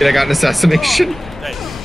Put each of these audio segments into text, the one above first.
I got an assassination. Nice.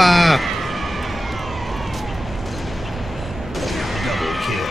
Ah, Double kill.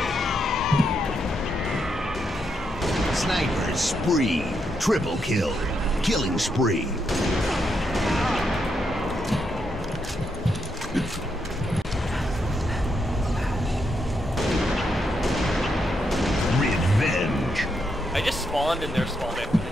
Sniper spree. Triple kill. Killing spree. I just spawned and they're spawned after me.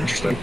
interesting.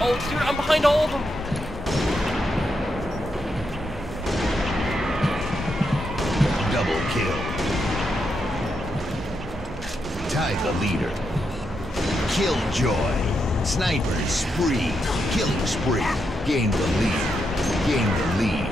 Oh, dude, I'm behind all of them. Double kill. Tie the leader. Killjoy. Sniper spree. Killing spree. Gain the lead. Gain the lead.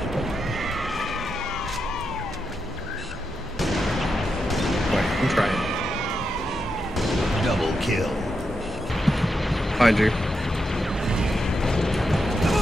Wait, I'm trying. Double kill. Behind you.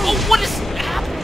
Oh, what is happening?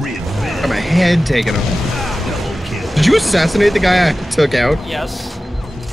Revenge. Got my head taken off. Did you assassinate the guy I took out? Yes.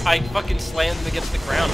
I fucking slammed him against the ground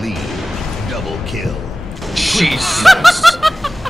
lead. Double kill. Jesus.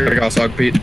I gotta go, Sog Pete.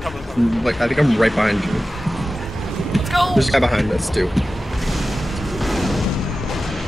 Cover, cover. Like, I think I'm right behind you. Let's go! There's a guy behind us, too.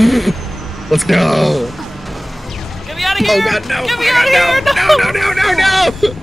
Let's go! Get me out of here! Oh god, no! Get me oh, out of here! god, no! No, no, no, no, no!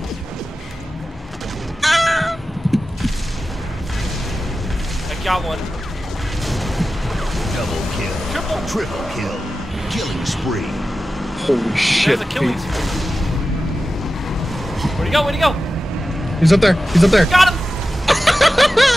Ah! I got one. Double kill. Triple. Triple kill. Killing spree. Holy shit. There's a killing spree. Where'd he go? Where'd he go? He's up there. He's up there. Got him!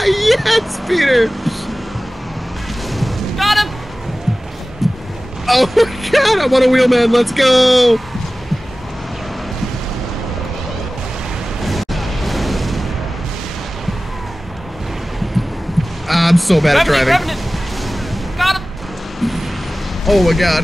yes, Peter! Oh my god, I want a wheelman. Let's go! I'm so bad at driving. Revenant! Got him! Oh my god.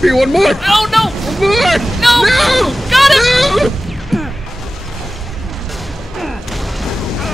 Pete, one more! Oh no! One more! No! No! Got him! No!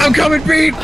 I'm coming, Pete!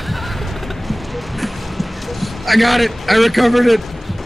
I got it! I recovered it!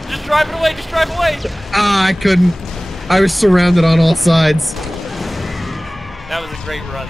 Just drive it away, just drive away! Ah, I couldn't. I was surrounded on all sides. That was a great run.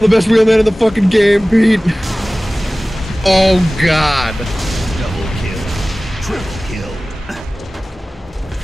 The best wheelman in the fucking game, Pete. Oh god. Double kill. Triple kill.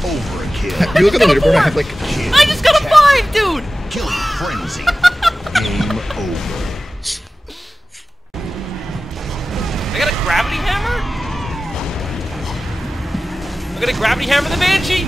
Overkill. You look at the leaderboard, I have like Kill. I just got a five, dude! Killing frenzy. Over. I got a gravity hammer? I got a gravity hammer the Banshee!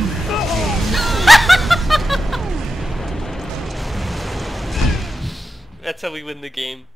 That's how we win the game.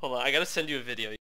Hold on, I gotta send you a video.